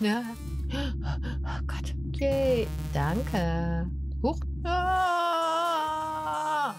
Ja. Oh Gott. Yay. Danke. Huch. Ah.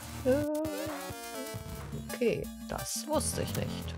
Okay, das wusste ich nicht.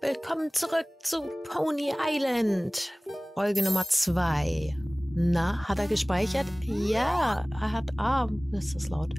Willkommen zurück zu Pony Island. Folge Nummer 2. Na, hat er gespeichert? Ja, er hat. Ah, ist das laut.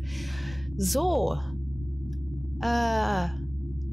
So. Äh,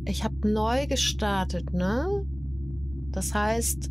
ich habe neu gestartet, ne? Das heißt,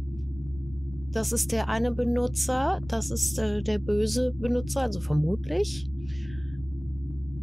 das ist der eine Benutzer, das ist äh, der böse Benutzer, also vermutlich.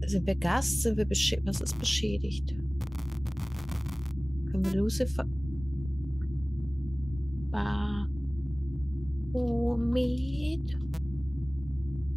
Sind wir Gast? Sind wir beschädigt? Was ist beschädigt? Können wir Lucifer. Womit?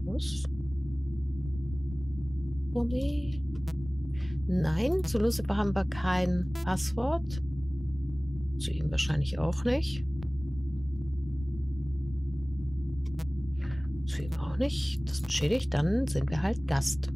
Was? Womit? Nein, zu Lucifer haben wir kein Passwort. Zu ihm wahrscheinlich auch nicht. Zu ihm auch nicht. Das beschädigt, dann sind wir halt Gast.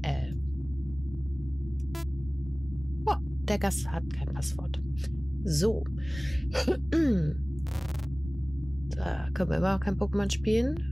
Äh. Oh, der Gast hat kein Passwort. So. da können wir immer kein Pokémon spielen.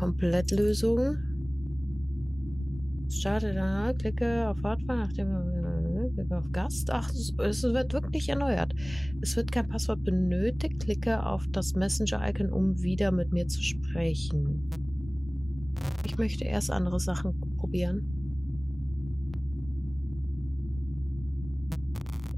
Komplettlösung. Starte da, klicke auf Fortfahren, nachdem klicke auf Gast. Ach, es wird wirklich erneuert. Es wird kein Passwort benötigt. Klicke auf das Messenger-Icon, um wieder mit mir zu sprechen. Ich möchte erst andere Sachen probieren.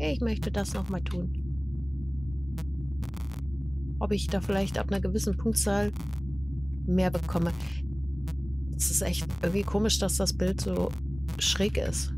Ich möchte das nochmal tun. Ob ich da vielleicht ab einer gewissen Punktzahl mehr bekomme. Es ist echt irgendwie komisch, dass das Bild so schräg ist.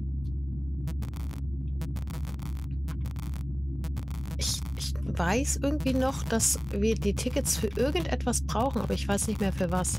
Ich, ich weiß irgendwie noch, dass wir die Tickets für irgendetwas brauchen, aber ich weiß nicht mehr für was.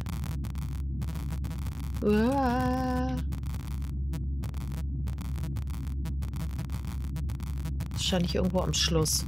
Wahrscheinlich irgendwo am Schluss.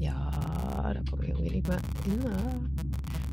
Ja, da komme ich irgendwie nicht mehr hin.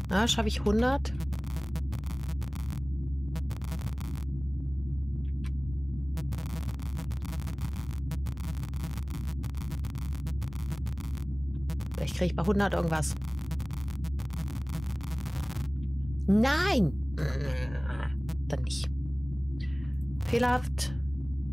Na, schaffe ich 100? kriege ich bei 100 irgendwas. Nein! Dann nicht. Fehlerhaft.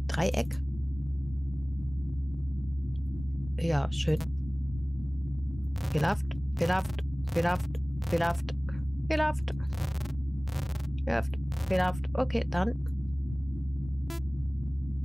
Dreieck. Ja, schön. Fehlerhaft, fehlerhaft, fehlerhaft, fehlerhaft, fehlerhaft. Fehlerhaft, fehlerhaft. Okay, dann.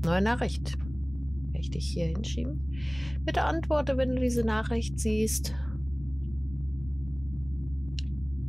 Neue Nachricht ich dich hier hinschieben. Bitte antworte, wenn du diese Nachricht siehst.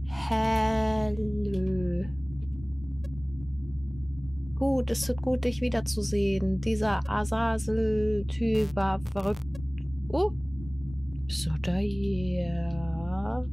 Hallo. Gut, es tut gut, dich wiederzusehen. Dieser Asasel-Typ war verrückt. Oh, da hier?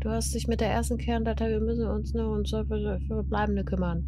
Du hast dich mit der ersten Kerndatei, wir müssen uns nur um verbleibende kümmern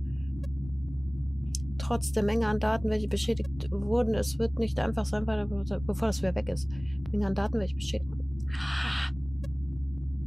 trotz der Menge an Daten, welche beschädigt wurden, es wird nicht einfach sein, bevor das wieder weg ist. Menge an Daten, welche beschädigt wurden.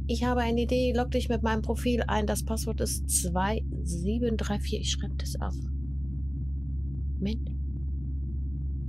Ich habe eine Idee, log dich mit meinem Profil ein. Das Passwort ist 2734. Ich schreibe das auf. Moment.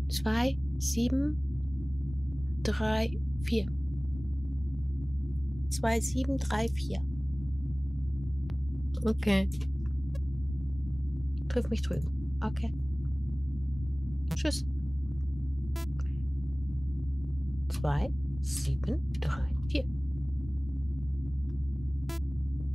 2734. 2734. Okay. Triff mich drüben. Okay. Tschüss. Zwei, sieben, drei, vier.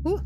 Uh,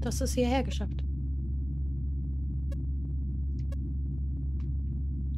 das ist hierher geschafft.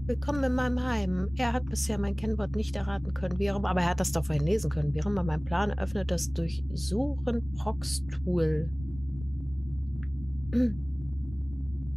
Willkommen in meinem Heim. Er hat bisher mein Kennwort nicht erraten können, wie aber er hat das doch vorhin lesen können. Wie immer mein Plan öffnet das Durchsuchen Prox-Tool.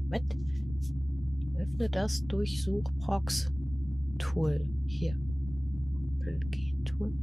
Was? Öffne das Durchsuch-Prox-Tool. Hier. Tool.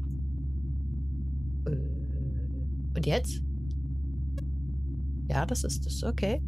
Äh. Und jetzt? Ja, das ist es. Okay.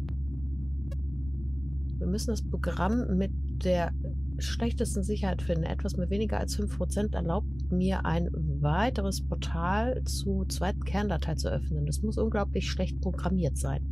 Wir müssen das Programm mit der schlechtesten Sicherheit finden. Etwas mit weniger als 5% erlaubt mir ein weiteres Portal zur zweiten Kerndatei zu öffnen. Das muss unglaublich schlecht programmiert sein.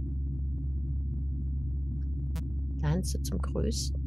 Kleinste zum größten.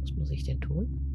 Was muss ich denn tun?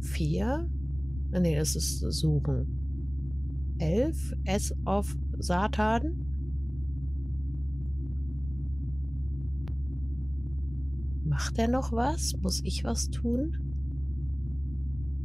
Vier. Ah, nee, das ist Suchen. Elf. S auf Satan. Macht er noch was? Muss ich was tun?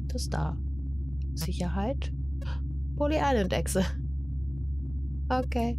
Das da. Sicherheit. Poly Island Echse. Okay.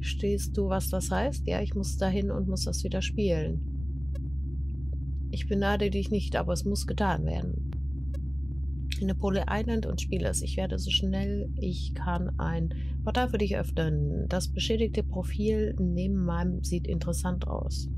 Stehst du, was das heißt? Ja, ich muss dahin und muss das wieder spielen. Ich beneide dich nicht, aber es muss getan werden in Pole Island und spiele es. Ich werde so schnell ich kann ein Portal für dich öffnen. Das beschädigte Profil neben meinem sieht interessant aus.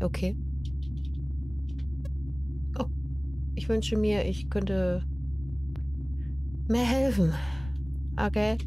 Okay. Oh, ich wünsche mir, ich könnte mehr helfen. Okay.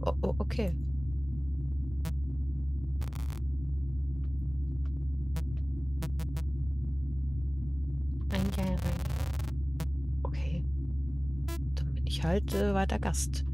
Oh, oh, okay. Okay. Ich halt äh, weiter Gast.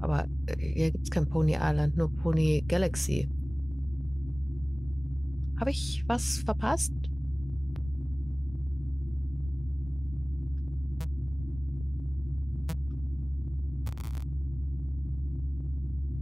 Aber äh, hier gibt es kein Pony Island, nur Pony Galaxy. Habe ich was verpasst?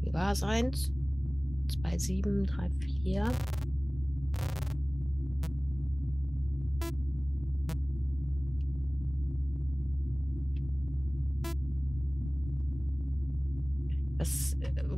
Wie war es? Eins, zwei, sieben, drei, vier.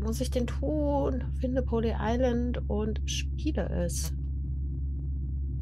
Muss ich denn tun? Finde Poly Island und spiele es.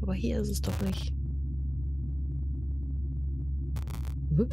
Aber hier ist es doch nicht. Hm?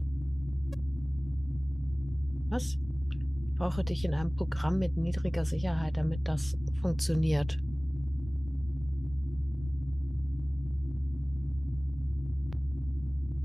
Was? Ich brauche dich in einem Programm mit niedriger Sicherheit, damit das funktioniert.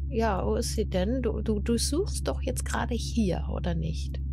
Ja, wo ist sie denn? Du, du, du suchst doch jetzt gerade hier, oder nicht?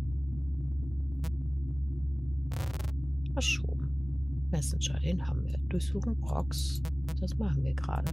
Messenger, den haben wir. Durchsuchen Prox. Das machen wir gerade.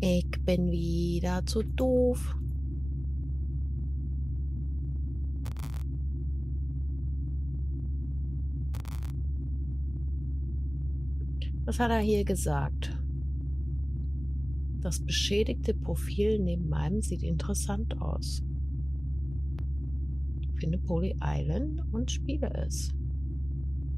Ich bin wieder zu doof. Was hat er hier gesagt? Das beschädigte Profil neben meinem sieht interessant aus. Finde Poly Island und spiele es.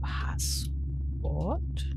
Passwort?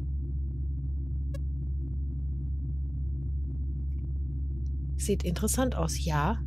Sieht interessant aus, ja?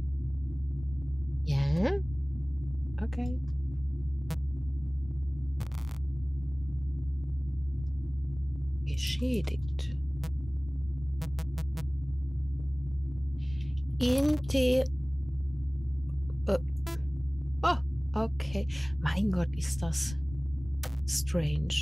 Ja? Okay. Beschädigt. Inte... Oh, okay. Mein Gott, ist das strange.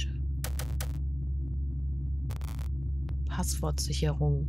Passwortsicherung.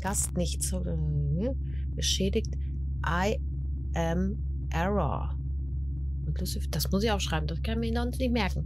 Gast nicht so äh, beschädigt. I am error. Das muss ich aufschreiben, das kann ich mir sonst nicht merken.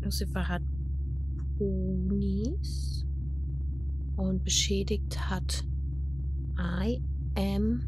Lucifer hat Ponys und beschädigt hat I am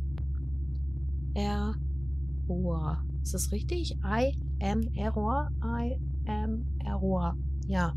error. Ist das richtig? I am error. I am error. Ja.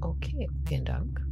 Okay, vielen Dank.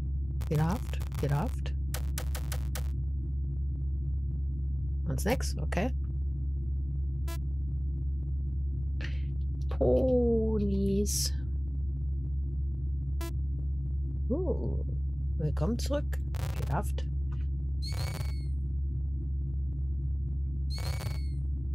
Fehlerhaft, fehlerhaft. Und nix, okay. Ponys. Uh, willkommen zurück. Fehlerhaft.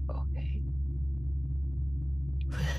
Okay.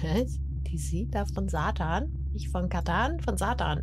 Die sieht da von Satan. Nicht von Katan, von Satan.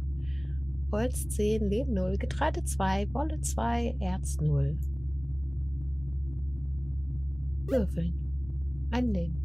Holz 10, Leben 0, Getreide 2, Wolle 2, Erz 0. Würfeln. Ein Leben.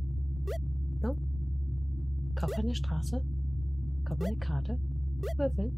No? Kauf eine Straße. Kauf eine Karte. Würfeln.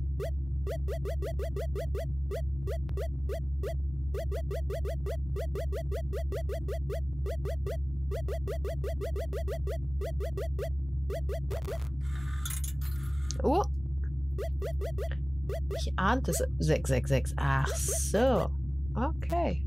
Oh. Ich ahnte es. 666. Ach so. Okay.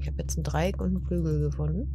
Ich habe jetzt ein Dreieck und einen Flügel gefunden.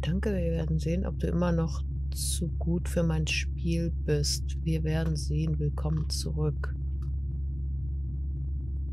Danke, wir werden sehen, ob du immer noch zu gut für mein Spiel bist. Wir werden sehen. Willkommen zurück.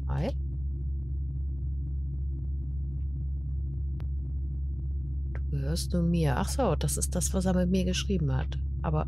Hi. Gehörst nun mir. Ach so, das ist das, was er mit mir geschrieben hat. Aber...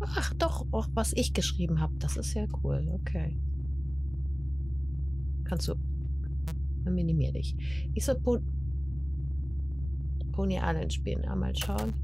Ach doch, auch was ich geschrieben habe. Das ist ja cool. Okay. Kannst du... Minimier dich. Ich soll po Pony Island spielen. Einmal schauen.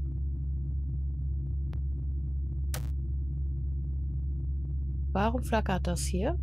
Warum flackert das hier?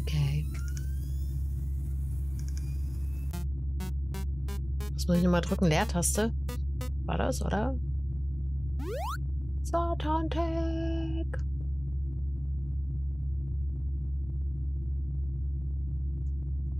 Okay. Was muss ich nochmal drücken? Leertaste? War das, oder? Satan-Tag.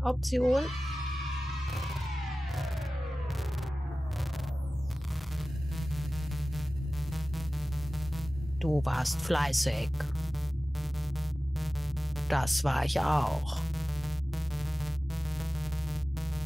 Option. Du warst fleißig. Das war ich auch.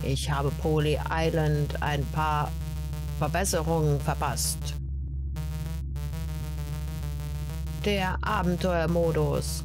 Ich habe Poly Island ein paar Verbesserungen verpasst. Der Abenteuermodus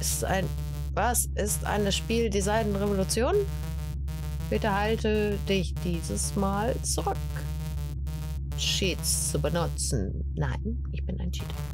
ist ein was ist eine Spieldesign-Revolution? Bitte halte dich dieses Mal zurück. Cheats zu benutzen. Nein, ich bin ein Cheater.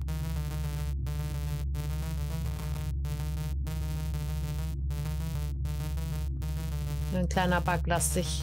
Ein kleiner Bug, lass sich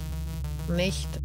nicht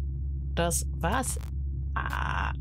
das... Was? Ah.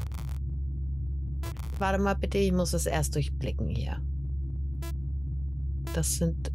Warte mal bitte, ich muss es erst durchblicken hier. Das sind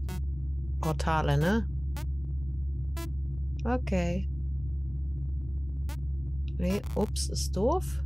Portale, ne? Okay. Nee, ups, ist doof.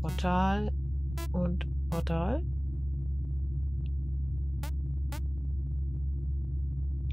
Portal und Portal.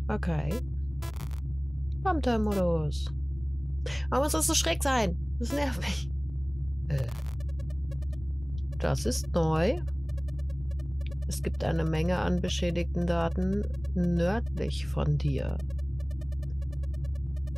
Okay. Abenteuermodus. Warum muss das so schräg sein? Das nervt mich. Äh. Das ist neu. Es gibt eine Menge an beschädigten Daten nördlich von dir.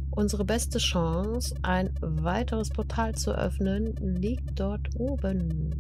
Unsere beste Chance, ein weiteres Portal zu öffnen, liegt dort oben.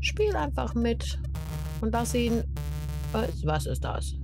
Spiel einfach mit und lass ihn... Was ist das?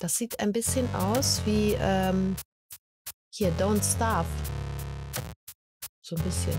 Das sieht ein bisschen aus wie... Ähm, hier, Don't Starve. So ein bisschen.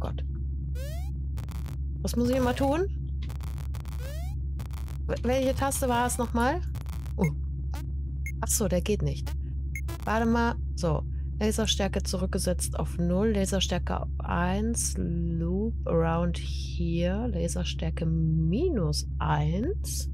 Gott. Was muss ich immer tun? Welche Taste war es nochmal? Oh. Ach so, der geht nicht. Warte mal. So. Laserstärke zurückgesetzt auf 0. Laserstärke auf 1. Loop around here. Laserstärke minus 1.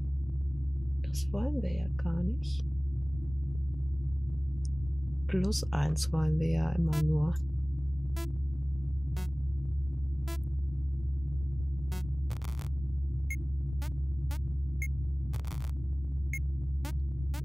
Das wollen wir ja gar nicht. Plus 1 wollen wir ja immer nur.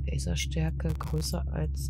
Laserstärke größer als...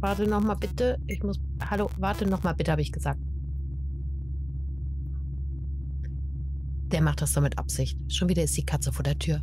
Warte noch mal bitte. Ich muss... Hallo, warte noch mal bitte, habe ich gesagt. Der macht das doch mit Absicht. Schon wieder ist die Katze vor der Tür.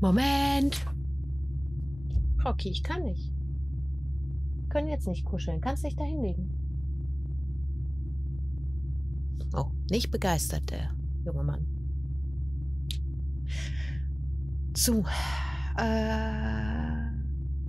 Moment! Rocky, ich kann nicht. Wir können jetzt nicht kuscheln. Kannst dich da hinlegen. Oh, nicht begeistert, der junge Mann. So. Äh,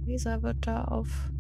Lisa wird da auf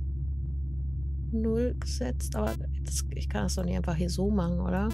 0 gesetzt. Aber das, ich kann das doch nicht einfach hier so machen, oder?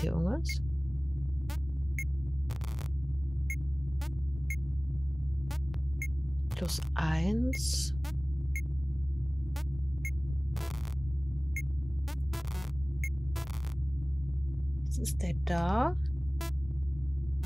Passiert hier irgendwas? Plus eins. Jetzt ist der da.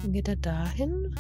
Dann geht er dahin.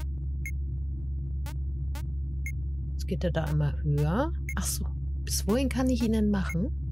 Jetzt geht er da immer höher. Ach so. Bis wohin kann ich ihn denn machen?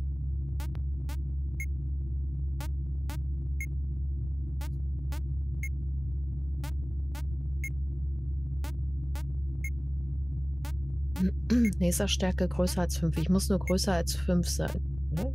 Laserstärke größer als 5. Ich muss nur größer als 5 sein. Ne?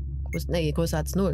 Nee, größer als 0.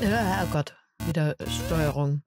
Ja, oh Gott, wieder Steuerung.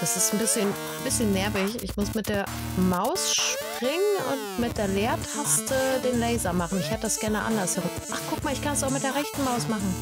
Das ist ein bisschen, bisschen nervig. Ich muss mit der Maus springen und mit der Leertaste den Laser machen. Ich hätte das gerne andersherum. Ach, guck mal, ich kann es auch mit der rechten Maus machen.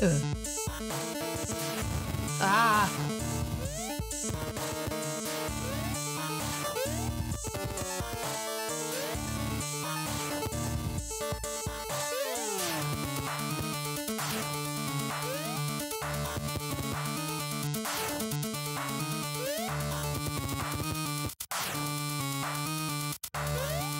Äh. Ah.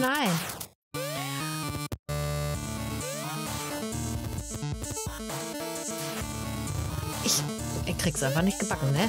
Nein. Ich, ich krieg's einfach nicht gebacken, ne?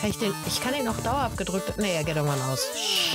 Kann ich den, ich kann ihn auch dauerhaft gedrückt. Ne, er geht irgendwann aus.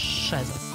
Scheiße.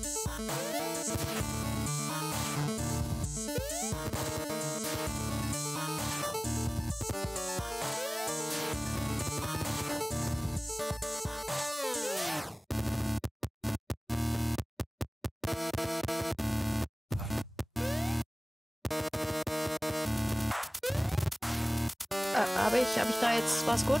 Ich, habe ich da jetzt was gut?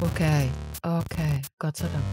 Okay, okay, Gott sei Dank.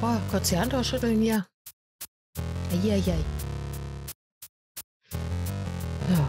Boah, kurz die Hand ausschütteln hier. Eieiei. Ja.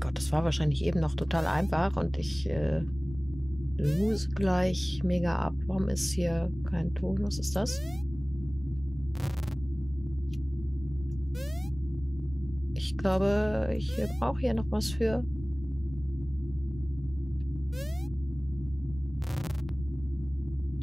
Gott, das war wahrscheinlich eben noch total einfach und ich äh, lose gleich mega ab. Warum ist hier kein Ton? Was ist das? Ich glaube, ich brauche hier noch was für.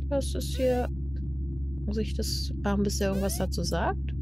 Was ist hier? Muss ich das machen, bis er irgendwas dazu sagt?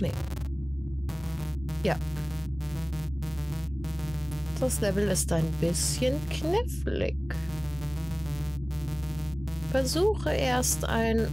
Nee. Ja. Das Level ist ein bisschen knifflig. Versuche erst ein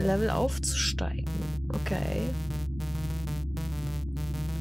Level aufzusteigen. Okay.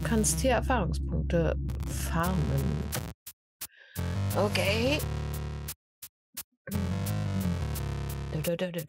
Du kannst hier Erfahrungspunkte farmen. Okay. Du, du, du,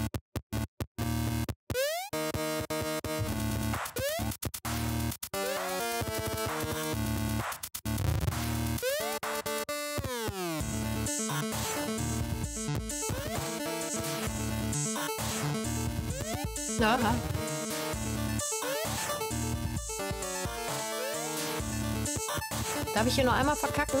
ich hier noch einmal verkacken?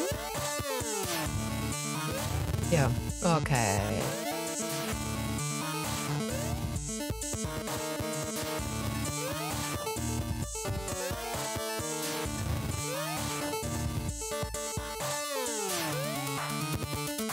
Ja, okay.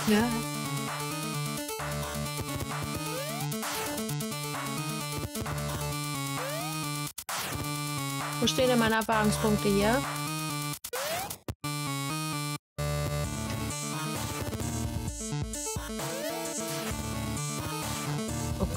Ja. Wo stehen denn meine Erfahrungspunkte hier?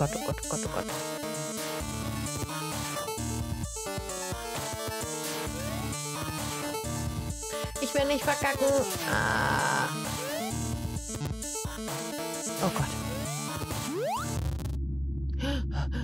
Gott, oh Gott, oh Gott, oh Gott. Ich will nicht verkacken. Ah. Oh Gott.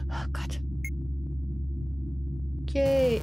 Oh Gott. Yay.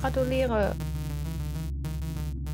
Gratuliere.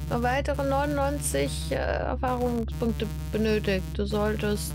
Weitere 99 äh, Erfahrungspunkte benötigt. Du solltest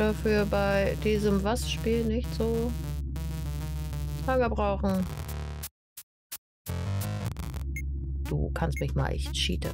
dafür bei diesem Was-Spiel nicht so lange brauchen. Du kannst mich mal, ich cheate.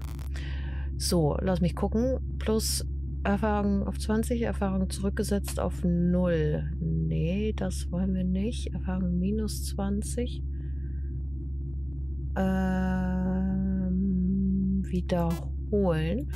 So, lass mich gucken. Plus Erfahrung auf 20, Erfahrung zurückgesetzt auf 0. Nee, das wollen wir nicht. Erfahrung minus 20. Ähm, wiederholen.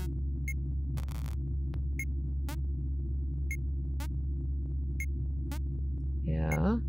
Ja.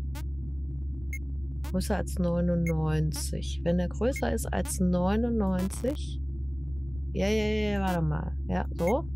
Größer als 99. Wenn er größer ist als 99. Ja, ja, ja, warte mal. Ja, so.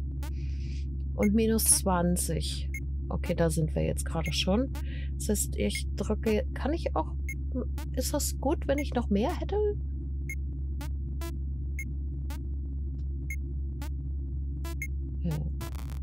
Und minus 20. Okay, da sind wir jetzt gerade schon. Das heißt, ich drücke. Kann ich auch. Ist das gut, wenn ich noch mehr hätte? Ja.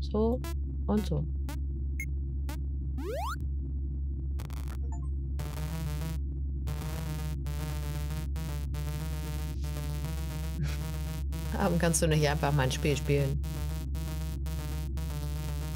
So und so. Warum kannst du nicht einfach mein Spiel spielen?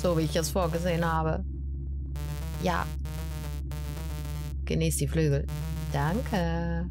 So wie ich es vorgesehen habe. Ja. Genieß die Flügel. Danke.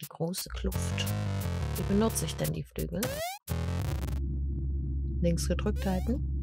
Die große Kluft. Wie benutze ich denn die Flügel? Links gedrückt halten.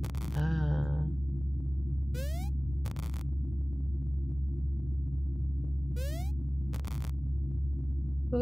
Huch,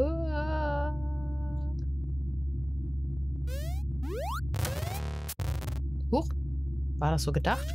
war das so gedacht?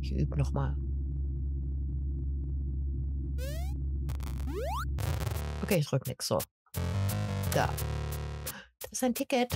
Ich übe noch mal. Okay, ich drück nix so. Da. Das ist ein Ticket.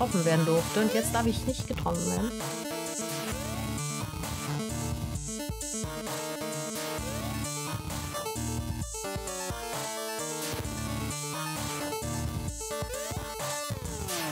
Getroffen werden durfte und jetzt darf ich nicht getroffen werden?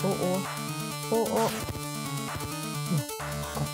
Oh oh. Oh oh. Oh Gott.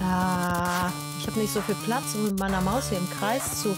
Ah, ich habe nicht so viel Platz, um mit meiner Maus hier im Kreis zu.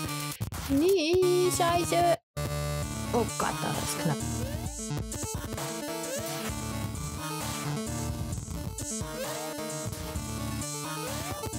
Nee, Scheiße. Oh Gott, das ist knapp.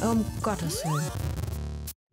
Um Gottes Willen.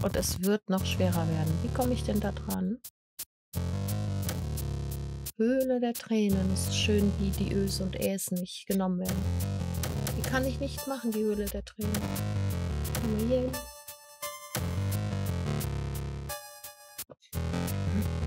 Und es wird noch schwerer werden. Wie komme ich denn da dran? Höhle der Tränen. Ist schön, wie die Ös und Äs nicht genommen werden. Die kann ich nicht machen, die Höhle der Tränen. Oh je.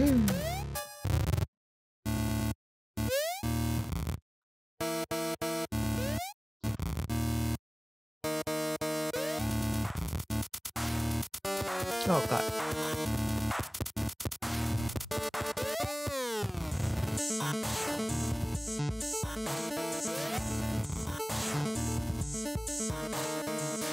Oh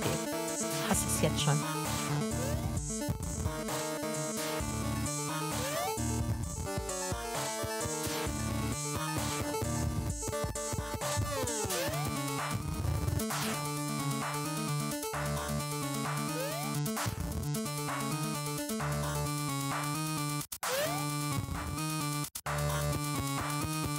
Ich hasse es jetzt schon.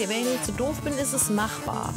Okay, wenn ich nicht zu doof bin, ist es machbar.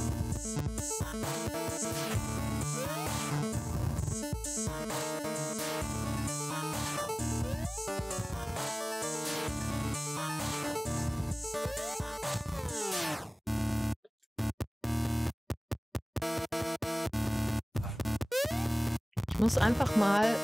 Ich muss einfach mal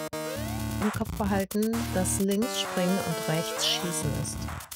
im Kopf behalten, dass links springen und rechts schießen ist.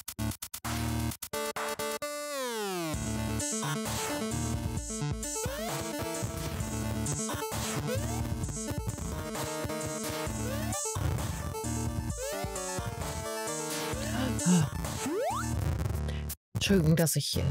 Entschuldigung, dass ich äh,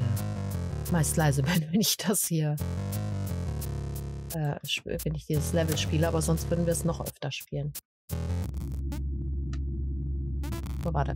meist leise bin, wenn ich das hier, äh, wenn ich dieses Level spiele, aber sonst würden wir es noch öfter spielen. Oh, warte.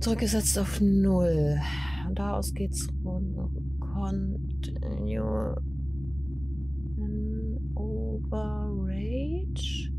Zurückgesetzt auf null. Und da aus geht's runter. Continue. Overrage.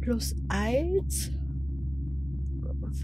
Plus 1.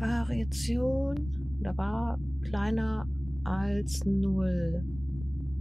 Variation. Da war kleiner als 0.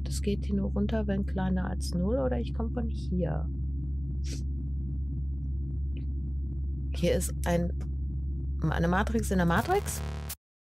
Das geht hier nur runter, wenn kleiner als 0 oder ich komme von hier. Hier ist ein, eine Matrix in der Matrix.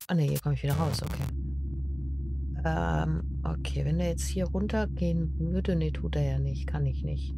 Ah ne, hier komme ich wieder raus, okay. Ähm, okay, wenn der jetzt hier runtergehen würde, ne, tut er ja nicht, kann ich nicht.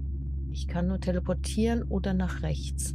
Ich kann nur teleportieren oder nach rechts.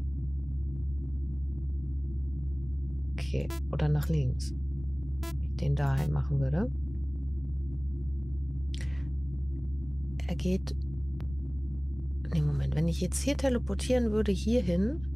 Okay, oder nach links. Ich den dahin machen würde. Er geht... Ne, Moment, wenn ich jetzt hier teleportieren würde, hierhin...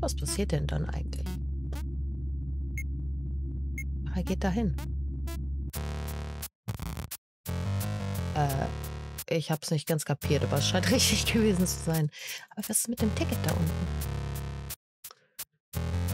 Was passiert denn dann eigentlich? Ach, er geht dahin. Äh, ich habe es nicht ganz kapiert, aber es scheint richtig gewesen zu sein. Aber was ist mit dem Ticket da unten?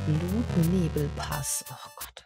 Blutnebelpass. Oh Gott.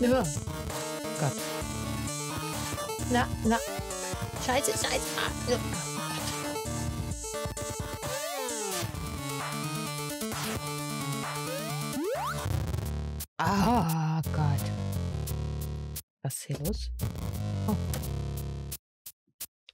Ja. Gott. Na, na. Scheiße, scheiße. Ah, ja. Ah, Gott. Was ist hier los? Oh.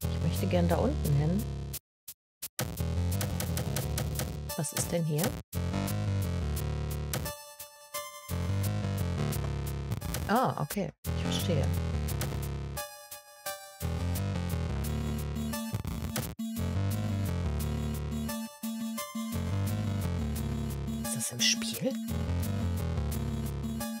Ich möchte gern da unten hin. Was ist denn hier? Ah, okay. Ich verstehe. Ist das im Spiel?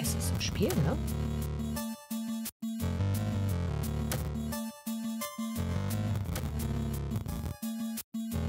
Es ist im Spiel, ne?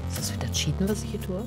Ist das wieder Cheaten, was ich hier tue?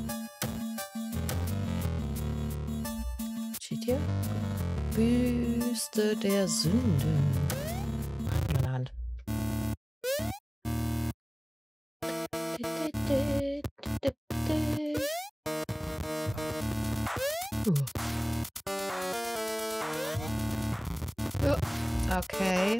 Wüste der Sünden. Meine Hand. Okay.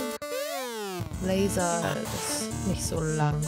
Laser ist nicht so lang.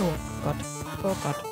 Oh Gott. Oh Gott.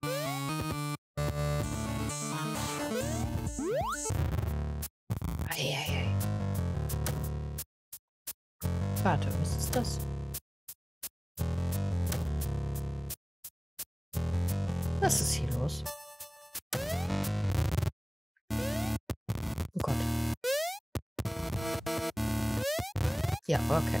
Okay.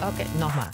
Okay, nochmal.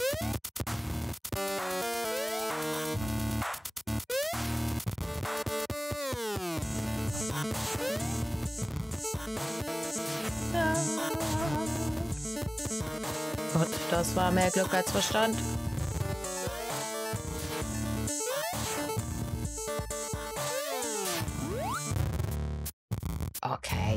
Gott, das war mehr Glück als Verstand.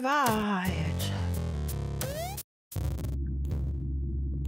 Der Wahrheit.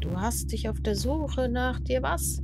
Du hast dich auf der Suche nach dir was?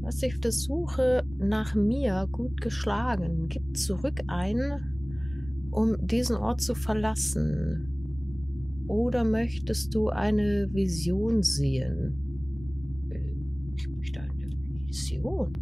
Du hast dich auf der Suche nach mir gut geschlagen. Gib zurück ein, um diesen Ort zu verlassen? Oder möchtest du eine Vision sehen? Äh, ich möchte eine Vision.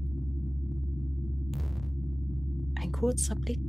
Ein kurzer Blick.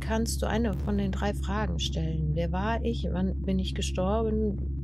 Kannst du eine von den drei Fragen stellen. Wer war ich? Wann bin ich gestorben?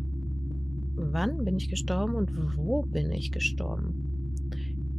wann bin ich gestorben und wo bin ich gestorben?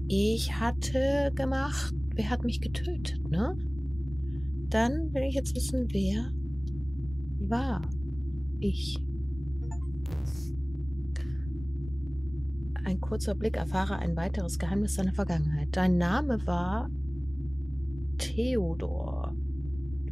Ich hatte gemacht, wer hat mich getötet, ne? Dann will ich jetzt wissen, wer war ich? Ein kurzer Blick erfahre ein weiteres Geheimnis seiner Vergangenheit. Dein Name war Theodor.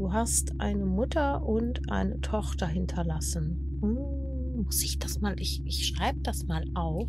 Du hast eine Mutter und eine Tochter hinterlassen. Hm muss ich das mal, ich, ich schreibe das mal auf.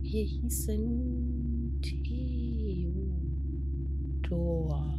Wir hießen Theodor.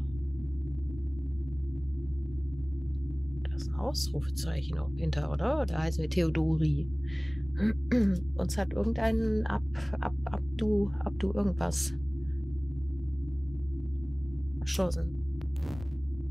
Da ist ein Ausrufezeichen auch hinter, oder? Da heißen wir Theodori. Uns hat irgendein Ab, Ab, Abdu, Abdu irgendwas erschossen.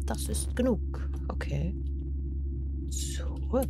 Das ist genug. Okay. Zurück.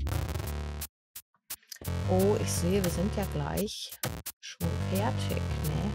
Oh, ich sehe, wir sind ja gleich schon fertig, ne?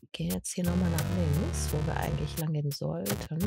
Wir gehen jetzt hier nochmal nach links, wo wir eigentlich lang gehen sollten.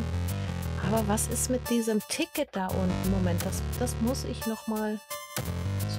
Aber was ist mit diesem Ticket da unten? Moment, das, das muss ich nochmal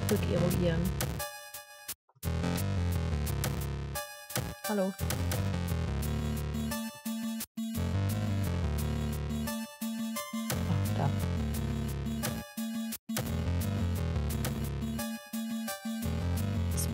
zurück eruieren. Hallo.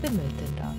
Bimmelt denn da?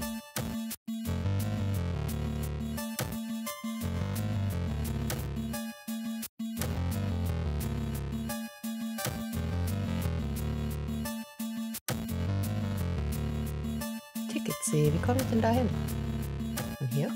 Ticketsee, wie komme ich denn da hin? Und hier?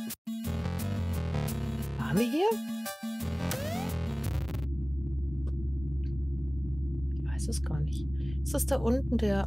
Waren wir hier? Ich weiß es gar nicht. Ist das da unten der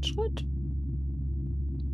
Fortschritt?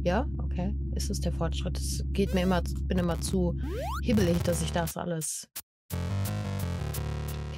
Ja, okay. Ist es der Fortschritt? Es geht mir immer, bin immer zu hibbelig, dass ich das alles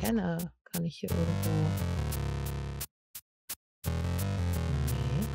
kenne. Kann ich hier irgendwo... Nee.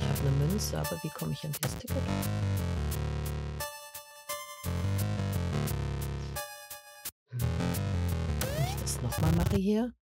Ich habe eine Münze, aber wie komme ich an dieses Ticket? Hm. Wenn ich das nochmal mache hier.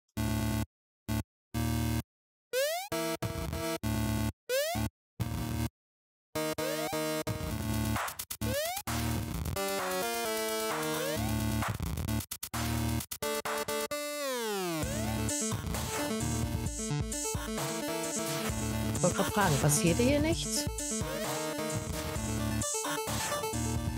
Wollte gerade fragen, passiert hier nichts?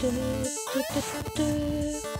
Du, du, du,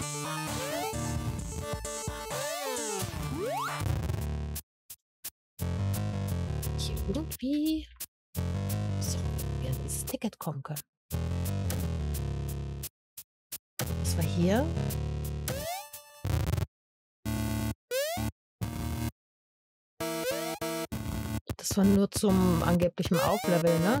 Das war nur zum angeblichen Aufleveln, ne?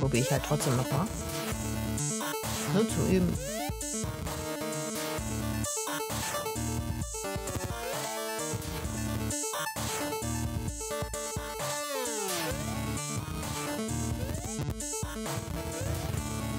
Probiere ich halt trotzdem nochmal. Nur zu üben.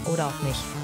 Oder auch nicht.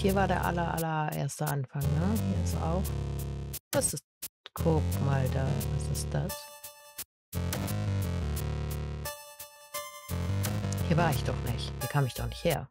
Hier war der aller, allererste Anfang, ne? Hier ist auch. Was ist. Guck mal da. Was ist das? Hier war ich doch nicht. Hier kam ich doch nicht her.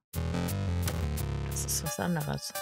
Das ist was anderes.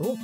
Oh.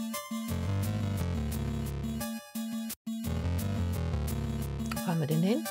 Wo fahren wir denn hin?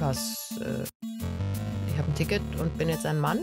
Was? Äh, Ticket und bin jetzt ein Mann?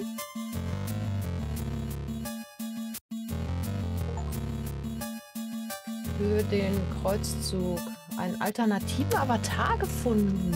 Für den Kreuzzug einen alternativen Avatar gefunden.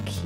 Okay.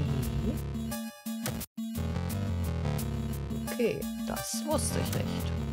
Okay, das wusste ich nicht.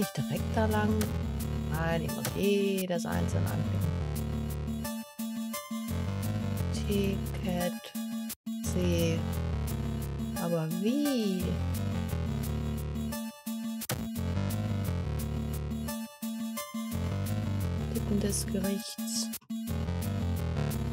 Nicht direkt da lang? Nein, ich muss jedes einzeln anklicken. Ticket. C. Aber wie? Tippen des Gerichts.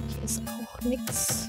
Hier ist auch nichts.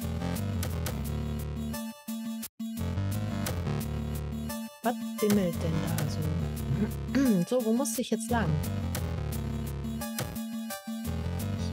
Was bimmelt denn da so? So, wo muss ich jetzt lang?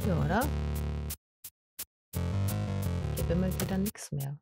Hier, oder? Hier bimmelt wieder nichts mehr.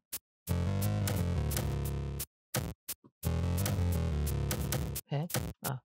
Hä? Ah.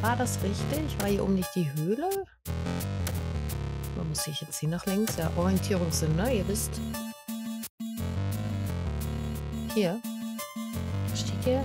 War das richtig? War hier oben nicht die Höhle? Wo muss ich jetzt hier nach links? Ja, Orientierungssinn, ne? Ihr wisst. Hier. Hier?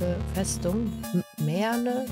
Äh, Festung. Merne.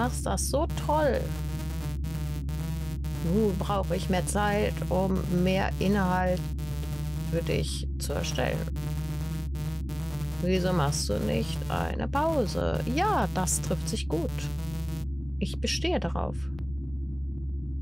Machst das so toll. Nun brauche ich mehr Zeit, um mehr Inhalt für dich zu erstellen. Wieso machst du nicht eine Pause? Ja, das trifft sich gut. Ich bestehe darauf.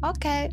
Okay.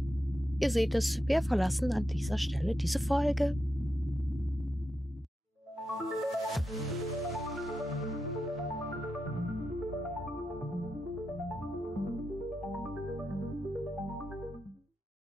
Ihr seht es, wir verlassen an dieser Stelle diese Folge.